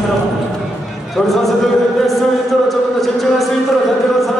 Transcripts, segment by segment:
자, 우리 선수들 힘낼 수 있도록 조금 더 집중할 수 있도록 사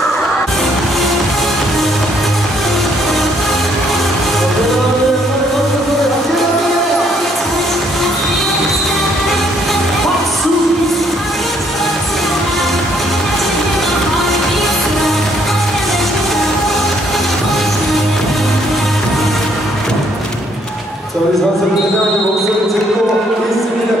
자, 우리 선수분들 목소리 듣고 있습니다.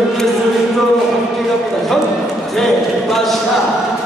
힘낼 수 있도록 함께 갑니다. 마시아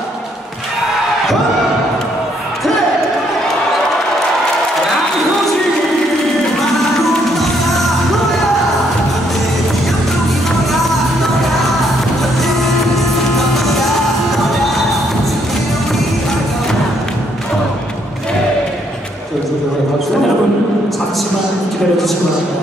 우리 선수들 박수. 여러분 잠시만 내려 주시기 바랍니다.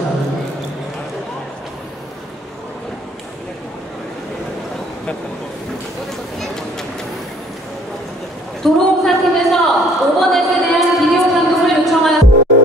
도로공사팀에서 5번에 대한 비디오 감독을 요청하였습니다.